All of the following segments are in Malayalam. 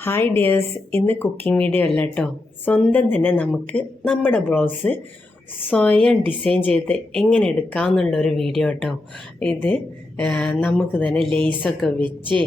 ഹായ് ഡിയേഴ്സ് ഇന്ന് കുക്കിംഗ് വീഡിയോ അല്ല കേട്ടോ സ്വന്തം തന്നെ നമുക്ക് നമ്മുടെ ബ്ലൗസ് സ്വയം ഡിസൈൻ ചെയ്ത് എങ്ങനെ എടുക്കാമെന്നുള്ളൊരു വീഡിയോ കേട്ടോ. ഇത് നമുക്ക് തന്നെ ലേസൊക്കെ വെച്ച്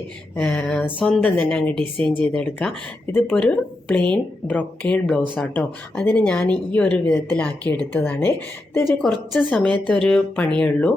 സ്വന്തം തന്നെ അങ്ങ് ഡിസൈൻ ചെയ്തെടുക്കാം. ഇതിപ്പോൾ ഒരു പ്ലെയിൻ ബ്രൊക്കേഡ് ബ്ലൗസ് ആട്ടോ. അതിന് ഞാൻ ഈ ഒരു വിധത്തിലാക്കി എടുത്തതാണ്. ഇതൊരു കുറച്ച് സമയത്തൊരു പണിയേ ഉള്ളൂ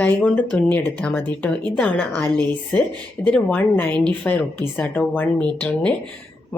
കൈകൊണ്ട് തുന്നിയെടുത്താൽ മതി കേട്ടോ. ഇതാണ് ആ ലേസ്. ഇതിന് വൺ നയന്റി ഫൈവ് റുപ്പീസ് ആട്ടോ. വൺ മീറ്ററിന്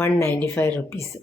വൺ നയന്റി ഫൈവ് റുപ്പീസ്.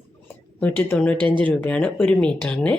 നൂറ്റി തൊണ്ണൂറ്റഞ്ച് രൂപയാണ് ഒരു മീറ്ററിന്.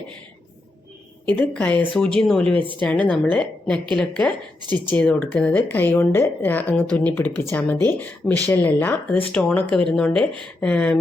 ഇത് കൈ സൂചി നൂൽ വെച്ചിട്ടാണ് നമ്മൾ നെക്കിലൊക്കെ സ്റ്റിച്ച് ചെയ്ത് കൊടുക്കുന്നത്. കൈ കൊണ്ട് അങ്ങ് തുന്നി പിടിപ്പിച്ചാൽ മതി. മിഷനിലല്ല അത് സ്റ്റോണൊക്കെ വരുന്നതുകൊണ്ട്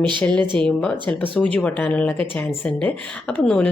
മിഷനിൽ ചെയ്യുമ്പോൾ ചിലപ്പോൾ സൂചി പൊട്ടാനുള്ളൊക്കെ ചാൻസ് ഉണ്ട് അപ്പോൾ നൂൽ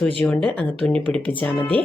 സൂചി കൊണ്ട് അങ്ങ് തുന്നി പിടിപ്പിച്ചാൽ മതി.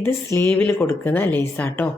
ഇത് സ്ലീവിൽ കൊടുക്കുന്ന ലേസാട്ടോ.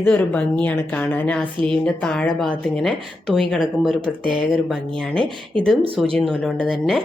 ഇതൊരു ഭംഗിയാണ് കാണാൻ. ആ സ്ലീവിന്റെ താഴെ ഭാഗത്ത് ഇങ്ങനെ തൂങ്ങി കിടക്കുമ്പോൾ ഒരു പ്രത്യേക ഒരു ഭംഗിയാണ്. ഇതും സൂചി നൂലുകൊണ്ട് തന്നെ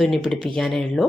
തുന്നി പിടിപ്പിക്കാനേ ഉള്ളൂ.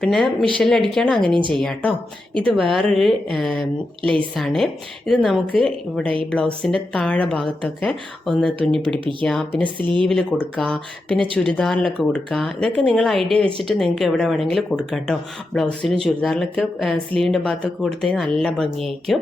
പിന്നെ മിഷനിൽ അടിക്കുകയാണ് അങ്ങനെയും ചെയ്യാം കേട്ടോ. ഇത് വേറൊരു ലേസാണ് ഇത് നമുക്ക് ഇവിടെ ഈ ബ്ലൗസിന്റെ താഴെ ഭാഗത്തൊക്കെ ഒന്ന് തുന്നി പിടിപ്പിക്കുക പിന്നെ സ്ലീവിൽ കൊടുക്കുക പിന്നെ ചുരിദാറിലൊക്കെ കൊടുക്കുക. ഇതൊക്കെ നിങ്ങൾ ഐഡിയ വെച്ചിട്ട് നിങ്ങൾക്ക് എവിടെ വേണമെങ്കിലും കൊടുക്കാം കേട്ടോ. ബ്ലൗസിലും ചുരിദാറിലൊക്കെ സ്ലീവിന്റെ ഭാഗത്തൊക്കെ കൊടുത്തു നല്ല ഭംഗിയായിരിക്കും.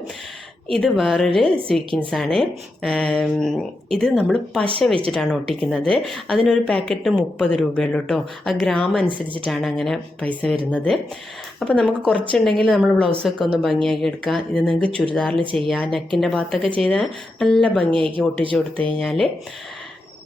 ഇത് വേറൊരു സ്വീക്കിൻസ് ആണ്. ഇത് നമ്മൾ പശ വെച്ചിട്ടാണ് ഒട്ടിക്കുന്നത്. അതിനൊരു പാക്കറ്റ് മുപ്പത് രൂപയുള്ളൂ കേട്ടോ ആ ഗ്രാം അനുസരിച്ചിട്ടാണ് അങ്ങനെ പൈസ വരുന്നത്. അപ്പോൾ നമുക്ക് കുറച്ചുണ്ടെങ്കിൽ നമ്മൾ ബ്ലൗസൊക്കെ ഒന്ന് ഭംഗിയാക്കി എടുക്കാം. ഇത് നിങ്ങൾക്ക് ചുരിദാറിൽ ചെയ്യാം. നെക്കിന്റെ ഭാഗത്തൊക്കെ ചെയ്താൽ നല്ല ഭംഗിയാക്കി ഒട്ടിച്ചു കൊടുത്തു കഴിഞ്ഞാൽ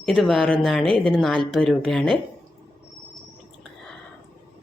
ഇത് വേറൊന്നാണ്. ഇതിന് നാൽപ്പത് രൂപയാണ്.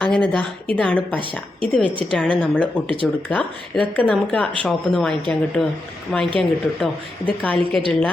അങ്ങനെ ദാ ഇതാണ് പശ. ഇത് വെച്ചിട്ടാണ് നമ്മൾ ഒട്ടിച്ചു കൊടുക്കുക. ഇതൊക്കെ നമുക്ക് ഷോപ്പിൽ നിന്ന് വാങ്ങിക്കാൻ കിട്ടും. വാങ്ങിക്കാൻ കിട്ടും കേട്ടോ ഇത് കാലിക്കറ്റുള്ള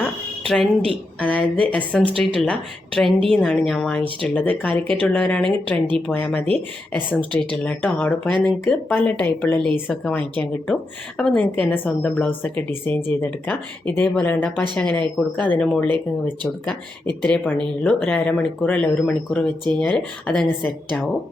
ട്രെൻഡി അതായത് എസ് എം സ്ട്രീറ്റുള്ള ട്രെൻഡി എന്നാണ് ഞാൻ വാങ്ങിച്ചിട്ടുള്ളത്. കാലിക്കറ്റ് ഉള്ളവരാണെങ്കിൽ ട്രെൻഡി പോയാൽ മതി എസ് എം സ്ട്രീറ്റുള്ള കേട്ടോ അവിടെ പോയാൽ നിങ്ങൾക്ക് പല ടൈപ്പുള്ള ലേസൊക്കെ വാങ്ങിക്കാൻ കിട്ടും. അപ്പോൾ നിങ്ങൾക്ക് തന്നെ സ്വന്തം ബ്ലൗസൊക്കെ ഡിസൈൻ ചെയ്തെടുക്കാം ഇതേപോലെ കണ്ട പശ അങ്ങനെ ആയി കൊടുക്കുക. അതിന്റെ മുകളിലേക്ക് അങ്ങ് വെച്ച് കൊടുക്കുക. ഇത്രേ പണിയുള്ളൂ. ഒരു അരമണിക്കൂർ അല്ല ഒരു മണിക്കൂർ വെച്ച് കഴിഞ്ഞാൽ അതങ്ങ് സെറ്റാവും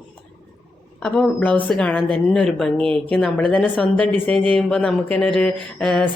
അപ്പോൾ ബ്ലൗസ് കാണാൻ തന്നെ ഒരു ഭംഗിയായിരിക്കും. നമ്മൾ തന്നെ സ്വന്തം ഡിസൈൻ ചെയ്യുമ്പോൾ നമുക്ക് തന്നെ ഒരു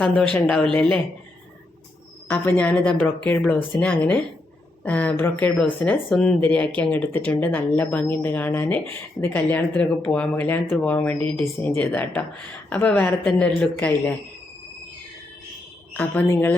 സന്തോഷം ഉണ്ടാവില്ലേ അല്ലേ? അപ്പോൾ ആ ബ്രൊക്കേഡ് ബ്ലൗസിന് അങ്ങനെ ബ്രൊക്കേഡ് ബ്ലൗസിനെ സുന്ദരിയാക്കി അങ്ങ് എടുത്തിട്ടുണ്ട്. നല്ല ഭംഗിയുണ്ട് കാണാൻ ഇത് കല്യാണത്തിനൊക്കെ പോകാൻ കല്യാണത്തിന് പോകാൻ വേണ്ടി ഡിസൈൻ ചെയ്ത കേട്ടോ അപ്പോൾ വേറെ തന്നെ ഒരു ലുക്കായില്ലേ അപ്പോൾ നിങ്ങൾ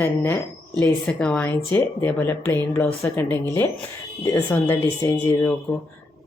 തന്നെ ലേസൊക്കെ വാങ്ങിച്ച് ഇതേപോലെ പ്ലെയിൻ ബ്ലൗസൊക്കെ ഉണ്ടെങ്കിൽ സ്വന്തം ഡിസൈൻ ചെയ്ത് നോക്കൂ.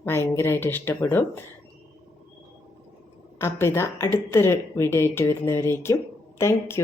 ഭയങ്കരമായിട്ട് ഇഷ്ടപ്പെടും. അപ്പോൾ ഇതാ അടുത്തൊരു വീഡിയോ ആയിട്ട് വരുന്നവരേക്കും. താങ്ക്